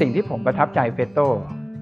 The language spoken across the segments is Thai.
สิ่งที่ผมประทับใจเฟโต้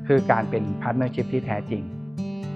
คือการเป็นพาร์ทเนอร์ชิพที่แท้จริง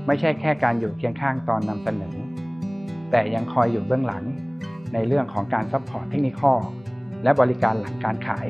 ไม่ใช่แค่การอยู่เคียงข้างตอนนำเสนอ แต่ยังคอยอยู่เบื้องหลังในเรื่องของการซัพพอร์ตเทคนิคอและบริการหลังการขาย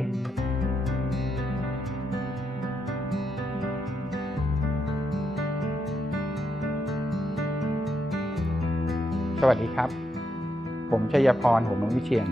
สวัสดีครับ ผมชัยพรหัวเมืองวิเชียน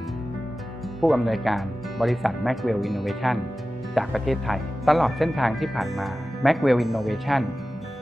ผู้อำนวยการบริษัท m a c w e l l Innovation จากประเทศไทย ตลอดเส้นทางที่ผ่านมา m a c w e l l Innovation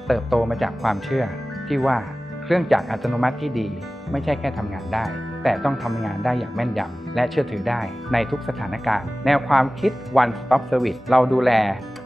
เติบโตมาจากความเชื่อ ที่ว่าเครื่องจักรอัตโนมัติที่ดี ไม่ใช่แค่ทำงานได้ แต่ต้องทำงานได้อย่างแม่นยำและเชื่อถือได้ในทุกสถานการณ์ แนวความคิด one stop service เราดูแล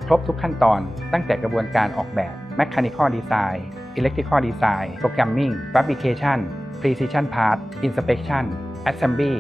ครบทุกขั้นตอนตั้งแต่กระบวนการออกแบบ mechanical design electrical design programming fabrication precision part inspection assembly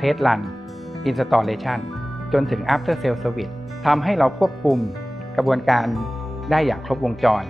test run installation จนถึง after sale service ทำให้เราควบคุมกระบวนการได้อย่างครบวงจร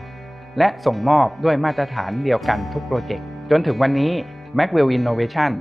และส่งมอบด้วยมาตรฐานเดียวกันทุกโปรเจกต์ จนถึงวันนี้ m a c w e l l Innovation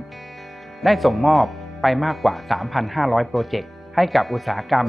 ได้ส่งมอบไปมากกว่า 3,500 โปรเจกต์ ให้กับอุตสาหกรรม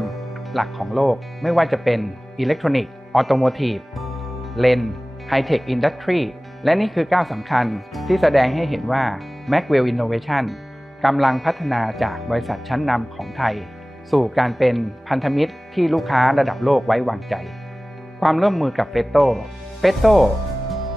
หลักของโลก ไม่ว่าจะเป็นอิเล็กทรอนิกส์ออโตโมทีฟเลนไฮเทคอินดัสทรีและนี่คือก้าวสำคัญที่แสดงให้เห็นว่า m a c w e l l Innovation กำลังพัฒนาจากบริษัทชั้นนำของไทย สู่การเป็นพันธมิตรที่ลูกค้าระดับโลกไว้วางใจ ความร่วมมือกับเฟโต้เฟโต้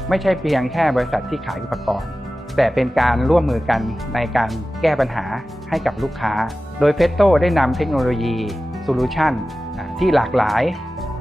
ไม่ใช่เพียงแค่บริษัทที่ขายอุปกรณ์ แต่เป็นการร่วมมือกันในการแก้ปัญหาให้กับลูกค้า โดยเฟโต้ได้นำเทคโนโลยีโซลูชันที่หลากหลาย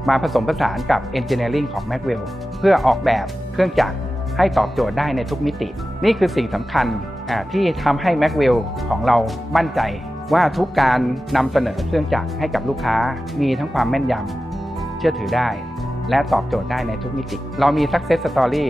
มาผสมผสานกับ Engineering ของ m a c w e l l เพื่อออกแบบเครื่องจักรให้ตอบโจทย์ได้ในทุกมิติ นี่คือสิ่งสำคัญที่ทำให้ m a c w e l l ของเรามั่นใจ ว่าทุกการนำเสนอเครื่องจักรให้กับลูกค้ามีทั้งความแม่นยำเชื่อถือได้ และตอบโจทย์ได้ในทุกมิติ เรามี Success Story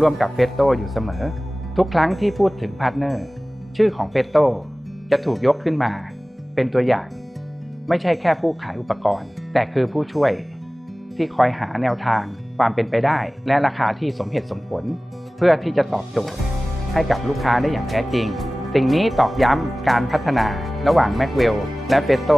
ร่วมกับเฟโตอยู่เสมอ ทุกครั้งที่พูดถึงพาร์ทเนอร์ชื่อของเฟโตจะถูกยกขึ้นมา เป็นตัวอย่าง ไม่ใช่แค่ผู้ขายอุปกรณ์ แต่คือผู้ช่วยที่คอยหาแนวทางความเป็นไปได้ และราคาที่สมเหตุสมผล เพื่อที่จะตอบโจทย์ให้กับลูกค้าได้อย่างแท้จริง สิ่งนี้ตอกย้ำการพัฒนาระหว่างแม c เวลและเฟโต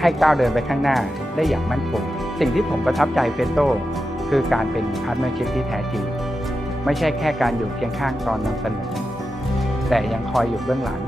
ให้ก้าวเดินไปข้างหน้าได้อย่างมั่นคง สิ่งที่ผมประทับใจเฟโตคือการเป็นพาร์ทเนอร์ชิพที่แท้จริง ไม่ใช่แค่การอยู่เคียงข้างตอนนำเสนอ แต่ยังคอยอยู่เบื้องหลัง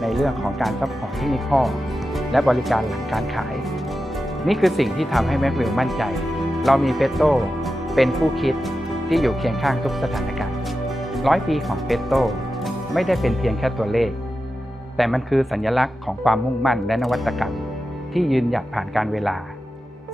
ในเรื่องของการซัพพอร์ตเทคนิคและบริการหลังการขาย นี่คือสิ่งที่ทำให้แม็กวิลมั่นใจ เรามีเฟโตเป็นผู้คิดที่อยู่เคียงข้างทุกสถานการณ์ร้อยปีของเฟโต ไม่ได้เป็นเพียงแค่ตัวเลข แต่มันคือสัญลักษณ์ของความมุ่งมั่นและนวัตกรรม ที่ยืนหยัดผ่านการเวลา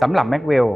สำหรับแม็กเวล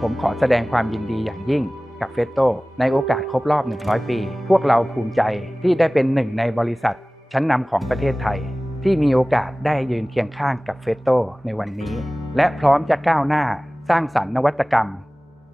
ผมขอแสดงความยินดีอย่างยิ่งกับเฟโตในโอกาสครบรอบ 100 ปี พวกเราภูมิใจที่ได้เป็นหนึ่งในบริษัท ชั้นนำของประเทศไทย ที่มีโอกาสได้ยืนเคียงข้างกับเฟโตในวันนี้ และพร้อมจะก้าวหน้าสร้างสรรค์นวัตกรรม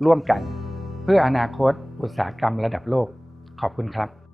ร่วมกัน เพื่ออนาคตอุตสาหกรรมระดับโลก ขอบคุณครับ